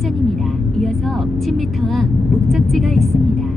좌회전입니다. 이어서 10m 앞 목적지가 있습니다.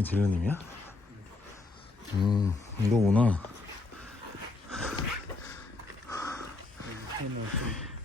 이분이 딜러님이야? 음, 이거구나.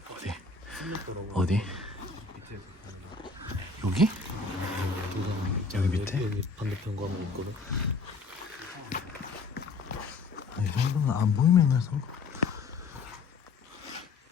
어디? 어디? 여기? 여기 밑에? 여기 반대편 가면 있거든. 아, 이 정도는 안 보이면은 상관.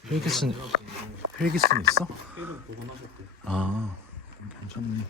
헬기슨 헬기슨 있어? 아, 괜찮네.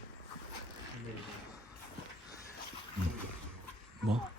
음. 뭐?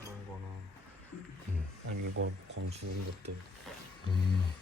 그런 거나. 아니 이거 광 주 이런 것들. 음.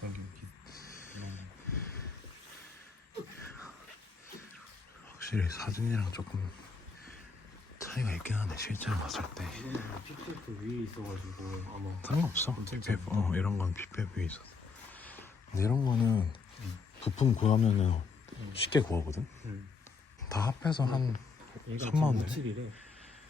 확실히 사진이랑 조금 차이가 있긴 하네. 실제로 봤을 때. 이거는 픽셀트 위에 있어가지고 아마 상관없어. 픽페, 어, 이런 건 픽페 위에 있어. 근데 이런 거는 부품 구하면은 쉽게 구하거든. 음. 다 합해서 한 얘가 3만 원 7이래.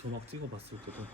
도막 찍어봤을 때도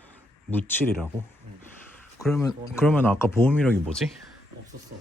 무칠이라고? 응. 그러면 보험 그러면 아까 보험 이력이 뭐지? 없었어.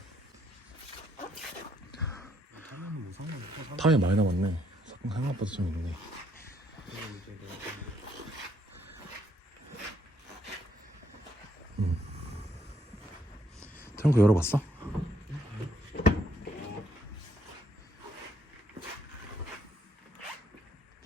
타면. 타이어 많이 남았네. 생각보다 좀 있네. 이제 내가 트렁크 열어봤어?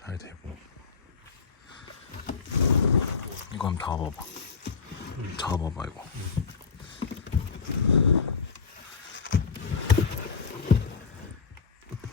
잘 되고 이거 한번 잡아봐 잡아봐 이거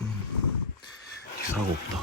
음, 기사가 없다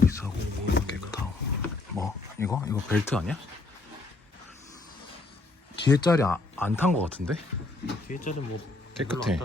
기사가 없고 깨끗하고 뭐 이거? 이거 벨트 아니야? 뒤에 짤이 안탄 거 같은데? 뒤에 자는 뭐 깨끗해.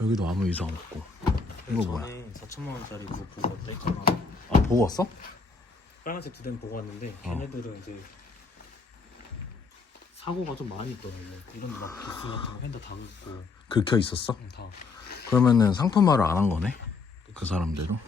여기도 아무 이상 없고 이거 뭐야? 전에 4천만 원짜리 그거 보고 했잖아. 아 보고 왔어? 빨간색 두 대는 보고 왔는데 어. 걔네들은 이제 사고가 좀 많이 있더라고. 이런 막 기스 같은 거 핸드 다 긁고 긁혀 있었어? 응, 다. 그러면은 상품화를 안 한 거네? 그 사람대로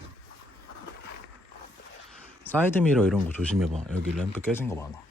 사이드 미러 이런 거 조심해봐 여기 램프 깨진 거 많아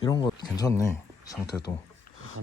이런 거 괜찮네 상태도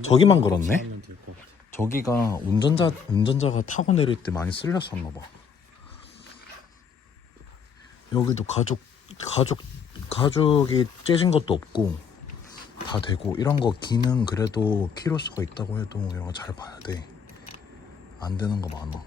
저기만 그렇네? 하면 될것 같아. 저기가 운전자 운전자가 타고 내릴 때 많이 쓸렸었나 봐. 여기도 가죽 가죽 가죽이 째진 것도 없고 다 되고 이런 거 기능 그래도 키로수가 있다고 해도 이런 거 잘 봐야 돼. 안 되는 거 많아.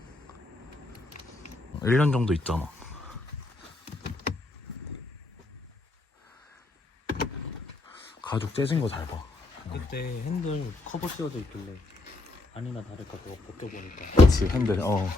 1년 정도 있잖아. 가죽 째진 거 잘 봐. 그때 핸들 커버 씌워져 있길래 아니나 다를까 그거 벗겨보니까. 그치 핸들 어.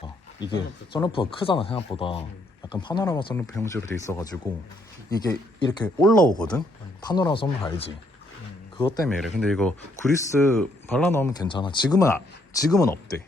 어 이게 선루프가 크잖아 생각보다. 약간 파노라마 선루프 형식으로 돼 있어가지고 이게 이렇게 올라오거든? 파노라마 선루프 알지. 음. 그것 때문에 이래. 근데 이거 그리스 발라 넣으면 괜찮아. 지금은 아- 지금은 없대.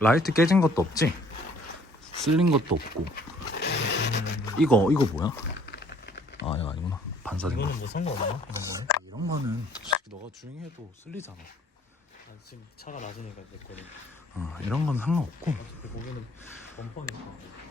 라이트 깨진 것도 없지? 쓸린 것도 없고. 이거 이거 뭐야? 아 이거 아니구나 반사된 거 이거는 뭐 상관없나? 이런 거는? 이런 거는 솔직히 너가 주행해도 쓸리잖아 아, 지금 차가 낮으니까 내 거는 어, 이런 건 상관없고 어차피 거기는 범퍼니까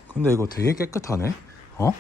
근데 이거 되게 깨끗하네? 어?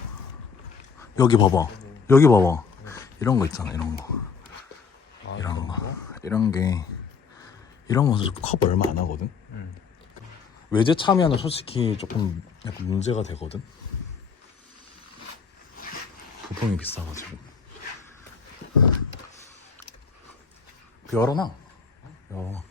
여기 봐봐. 여기 봐봐. 이런 거 있잖아, 이런 거. 아, 이런 거. 거? 이런 게, 이런 거는 컵 얼마 안 하거든 응. 외제 차면 솔직히 조금 약간 문제가 되거든 부품이 비싸가지고 열어놔 열어놔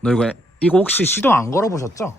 너 이거 이거 혹시 시동 안 걸어보셨죠?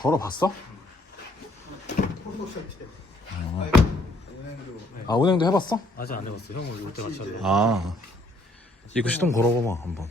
걸어봤어? 어. 아 운행도 해봤어? 아직 안 해봤어. 형을 올때 같이 할래. 아 이거 시동 걸어봐봐 한번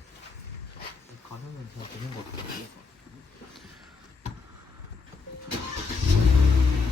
가면은 그냥 되는 거 같아.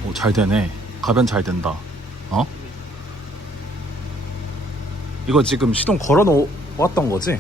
오, 잘 되네. 가변 잘 된다. 어? 이거 지금 시동 걸어 놓았던 거지?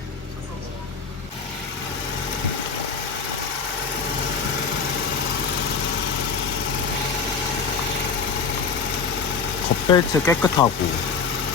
겉벨트 깨끗하고,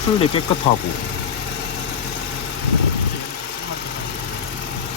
풀리 깨끗하고.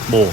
뭐?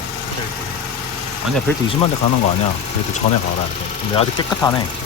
아니야, 벨트 20만 대 가는 거 아니야. 벨트 전에 돼. 근데 아직 깨끗하네.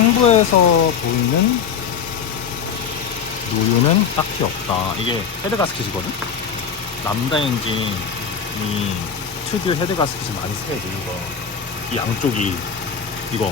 상부에서 보이는 노유는 딱히 없다. 이게 헤드 가스켓이거든? 남다 엔진이 특유 헤드 가스켓이 많이 세고 이거 이 양쪽이 이거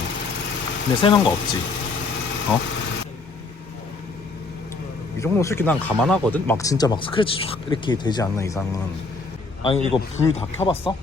근데 세는 거 없지 어? 이 정도 솔직히 난 감안하거든? 막 진짜 막 스크래치 촥 이렇게 되지 않는 이상은 아니 이거 불 다 켜봤어?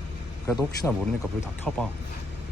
그래도 혹시나 모르니까 불 다 켜봐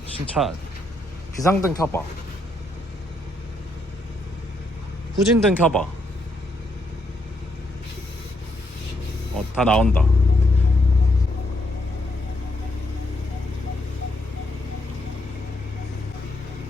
신차 비상등 켜봐 후진등 켜봐. 어 다 나온다.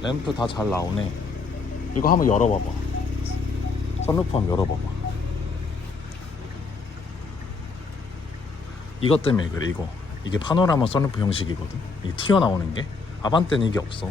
램프 다 잘 나오네. 이거 한번 열어봐봐. 선루프 한번 열어봐봐. 이것 때문에 그래 이거. 이게 파노라마 선루프 형식이거든? 이게 튀어나오는 게? 아반떼는 이게 없어.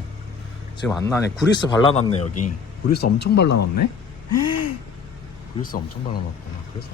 지금 안 나네. 구리스 발라놨네 여기. 구리스 엄청 발라놨네 구리스 엄청 발라놨구나. 그래서.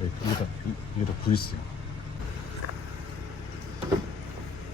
네, 이게 다 이- 이게 다 구리스야.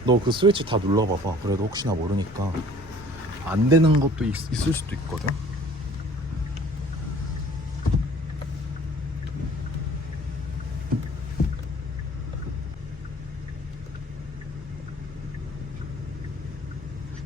너 그 스위치 다 눌러봐봐. 그래도 혹시나 모르니까. 안 되는 것도 있, 있을 수도 있거든?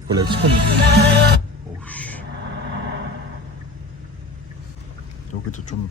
원래 스폰 오우씨 여기도 좀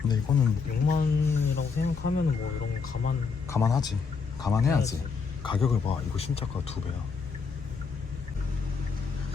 근데 이거는 6만이라고 생각하면은 뭐 이런 거 가만 감안하지 감안해야지 해야지. 가격을 봐 이거 신차가 두 배야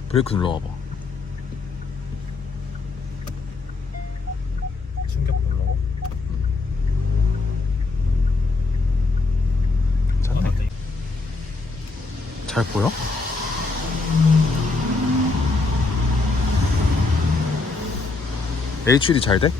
브레이크 눌러봐봐 충격 별로. 괜찮네 잘 보여? HUD 잘 돼? 어,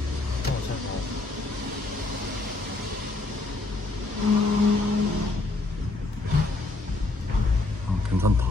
잘 나와. 어, 괜찮다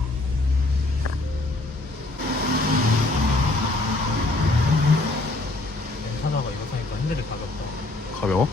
사자가 이거 사니까 핸들이 가볍다. 가벼워?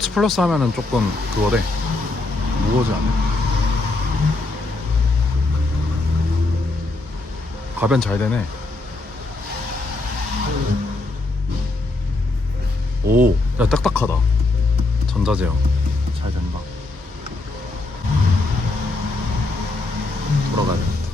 스포츠 플러스 하면은 조금 그거래. 무거워지 않네. 가변 잘 되네. 오, 야 딱딱하다. 전자제형. 잘 된다. 돌아가야 되겠다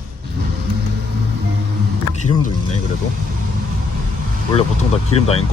기름도 있네 그래도. 원래 보통 다 기름 다 이거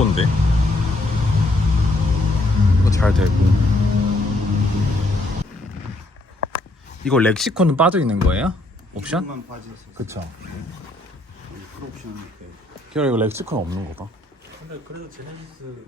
잘 되고 이거 렉시콘은 빠져 있는 거예요? 옵션? 만 빠졌어. 그쵸 프로옵션 때. 그래 이거 렉시콘 없는 거다 근데 그래도 제네시스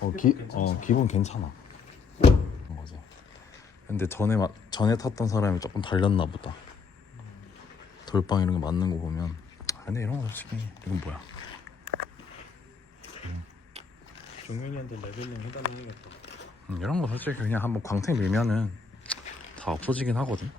어, 기? 어 기분 괜찮아 그런 거지 근데 전에 마- 전에 탔던 사람이 조금 달렸나 보다 돌빵 이런 거 맞는 거 보면 아, 근데 이런 거 솔직히 이건 뭐야 종현이한테 레벨링 해달라고 해야겠다. 음, 이런 거 솔직히 그냥 한번 광택 밀면은 다 없어지긴 하거든.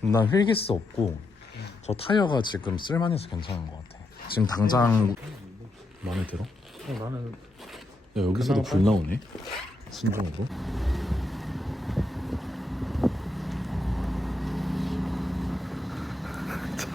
난 휠기스 없고 저 타이어가 지금 쓸만해서 괜찮은 것 같아. 지금 당장 마음에 들어? 야, 어, 나는 여기서도 불 나오네. 순정으로.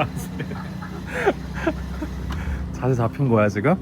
자세 잡힌 거야 지금?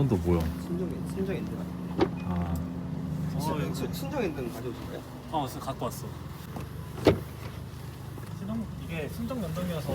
손도 뭐야? 순정 순정 엔드 아 순정 순- 순정 엔드는 가져오신 거예요? 어, 그래서 갖고 왔어. 신혼 이게 순정 연동이어서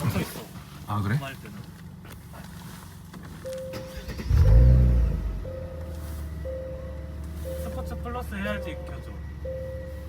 멈춰 있어. 아 그래? 할 때는. 스포츠 플러스 해야지 켜줘.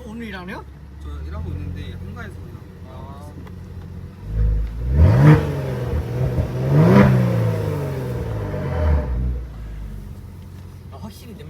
오늘 일하네요? 저 일하고 있는데 한가해서 그냥 아... 아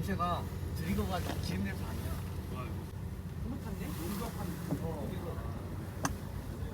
냄새가 드리거가 기름 냄새 아니야 뿌듯한데?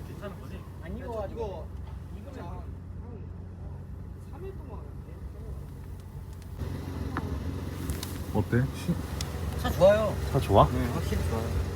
괜찮은 거지? 안 익어가지고 이거는 한 3일 동안 어때? 차 좋아요 차 좋아? 네 확실히 좋아요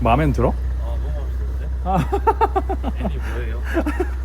마음엔 들어? 아, 너무 마음에 드는데? 애니 뭐예요?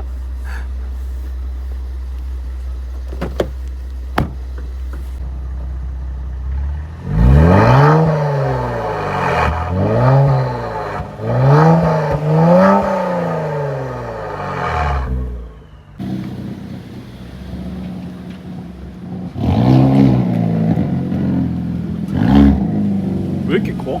왜 이렇게 커?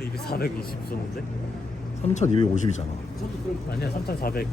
입이 420 썼는데? 3250이잖아 아니야, 3420.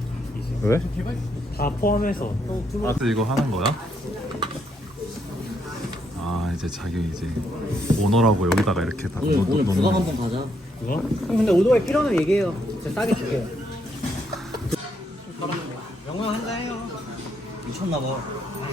왜? 다 포함해서. 아, 또 이거 하는 거야? 아 이제 자기 이제 오너라고 여기다가 이렇게 다 오늘, 넣- 오늘 부각 거. 한번 가자 그거? 형 근데 오토바이 필요하면 얘기해요 제가 싸게 줄게요 영화 한잔 해요 미쳤나 봐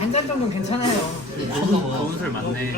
한 잔 정도는 괜찮아요 미쳤나 봐 좋은 술 많네.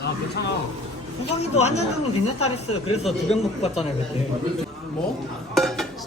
아, 괜찮아. 호성이도 한 잔 정도는 괜찮다 그랬어요 그래서 두 병 먹고 갔잖아요 그때 뭐?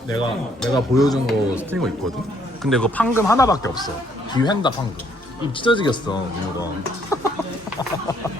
내가 내가 보여준 거 스팅어 있거든. 근데 그거 판금 하나밖에 없어. 뒤횡다 판금. 입 찢어지겠어 민호가.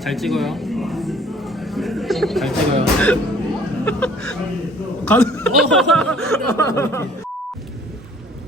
잘 찍어요. 잘 찍어요. 가.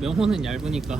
명호는 얇으니까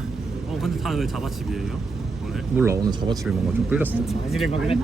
어, 근데 다왜 자바칩이에요? 오늘? 몰라 오늘 자바칩이 뭔가 좀 끌렸어. 바지를 막래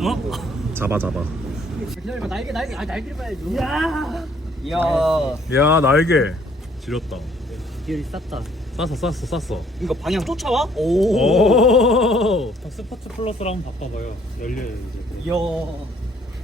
어? 잡아 잡아. 기다려봐 날개 날개 아 날개를 봐야지 야 이야 야 날개. 지렸다. 기열이 쌌다 쌌어 쌌어 쌌어. 이거 방향 쫓아와? 오 오. 형 스포츠 플러스로 한번 바꿔봐요. 열려요 이제. 이야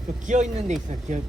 그 기어 있는 데 있어요 기어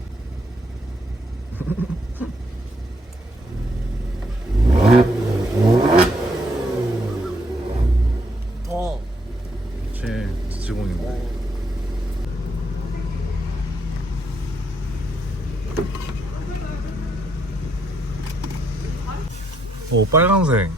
더 제 직원인데. 오 빨강색.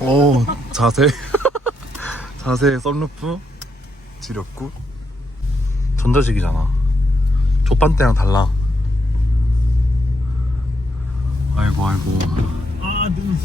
오 자세. 자세 썬루프 지렸고 전자식이잖아. 족반 때랑 달라. 아이고 아이고. 아, 눈.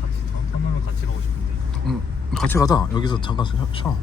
같이 터널 같이 가고 싶은데. 응, 같이 가자. 여기서 잠깐. 쉬어.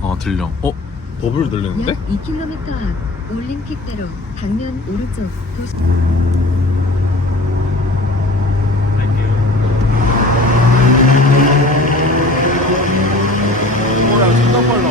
어, 들려. 어? 버블 들리는데? 약 2km 앞 올림픽대로 방면 오른쪽 도시 갈게요. 뭐야, 존나 빨라.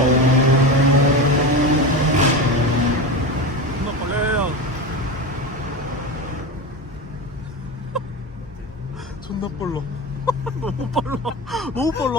존나 빨라요. 존나 빨라. 너무 빨라. 너무 빨라.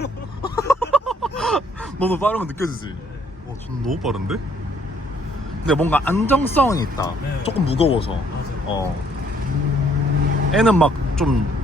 너도 빠르면 느껴지지? 어, 전 너무 빠른데? 근데 뭔가 안정성이 있다. 네. 조금 무거워서. 맞아요. 어. 애는 막좀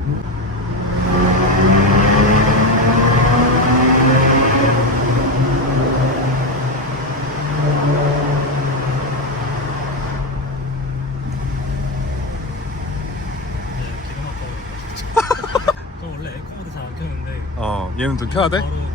어, 얘는 좀 켜야 돼? 바로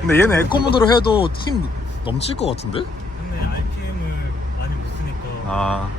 근데 얘는 에코 모드로 해도 힘 넘칠 것 같은데? 근데 RPM을 많이 못 쓰니까 아.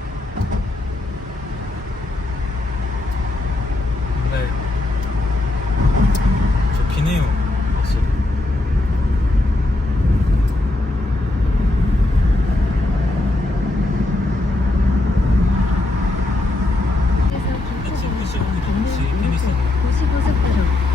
근데 좋긴 해요 확실히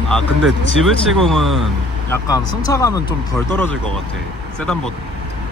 아 근데 지불치공은 약간 승차감은 좀 덜 떨어질 것 같아. 세단보다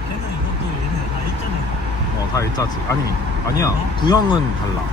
걔는 이것도 얘네 다 있잖아요 어다 일자지. 아니 아니야. 어? 구형은 달라.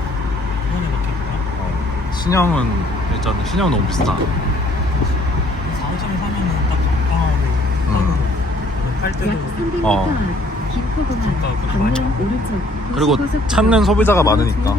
이번에 바뀌었나? 어. 신형은 일단 신형은 너무 비싸. 4, 5천에 사면은 딱 적당하고 음. 팔 때도 약 300m 어. 앞 김포공항 잠깐, 그거 많이 방면 오른쪽 그리고 도시고속도로 찾는 소비자가 많으니까.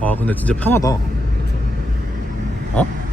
아 근데 진짜 편하다. 어?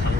달라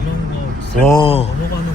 이런 거 와. 넘어가는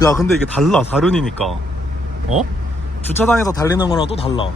것도 야 근데 이게 달라 다른이니까. 어? 주차장에서 달리는 거랑 또 달라.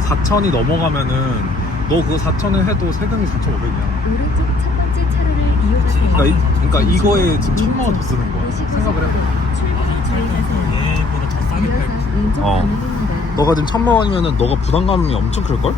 사천이 넘어가면은 너 그거 4천을 해도 세금이 4,500이야. 오른쪽 첫 번째 차로를 이용하세요. 그러니까, 이, 그러니까 이거에 지금 천만 원 더 쓰는 거야. 생각을 해봐. 맞아 살면서 얘보다 더 싸게 팔고 이어서 왼쪽 어. 방향입니다. 너가 지금 천만 원이면은 너가 부담감이 엄청 클걸?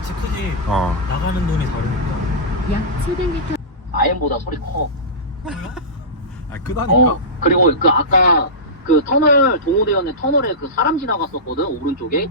그치 크지 어. 나가는 돈이 다르니까 약 700m 아엠보다 소리 커. 아 크다니까. 어. 그리고 그 아까 그 터널 동호대였는데 터널에 그 사람 지나갔었거든 오른쪽에.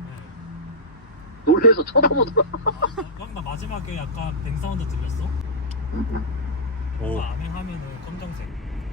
놀래서 쳐다보더라. 형나 마지막에 약간 뱅 사운드 들렸어? 오 그 안에 하면은 검정색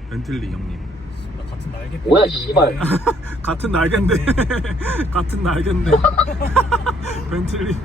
벤틀리 형님. 나 같은 날개 뭐야, 씨발. 왜 같은 날개인데. 같은 날개인데. 벤틀리.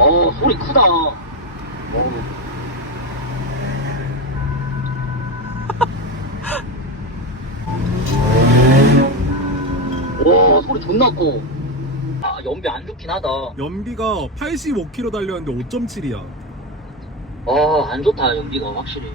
어 소리 크다. 어. 와 소리 존나 커. 아 연비 안 좋긴 하다. 연비가 85km 달렸는데 5.7이야. 아안 좋다 연비가 확실히.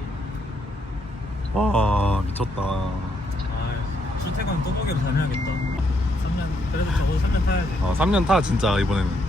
와 미쳤다. 아 출퇴근 또보기로 다녀야겠다 3년 그래도 적어도 3년 타야지 어 3년 타 진짜 이번에는.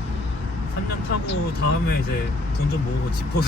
3년 타고 다음에 이제 돈 좀 모으고 집보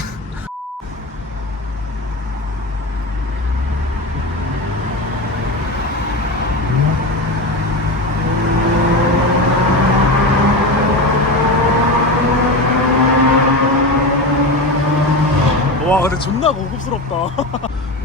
와 근데 존나 고급스럽다.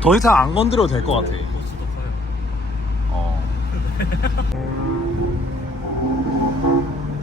더 이상 안 건드려도 될 것 같아. 버스도 가요 어.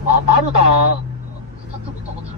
아 빠르다. 스타트부터가 달라.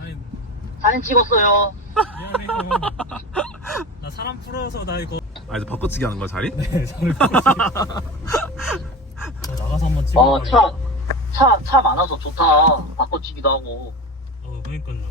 아니 사진 찍었어요. 미안해요 나 사람 풀어서 나 이거 아 이제 바꿔치기 하는 거야 자리? 네 사람 풀어서 나가서 한번 찍어 어, 차, 차, 차 많아서 좋다. 바꿔치기도 하고. 어 그니까요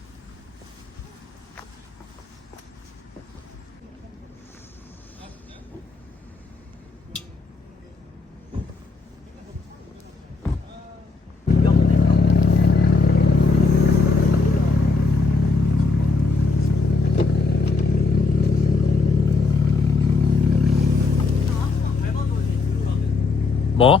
뭐?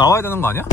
나와야 되는 거 아니야?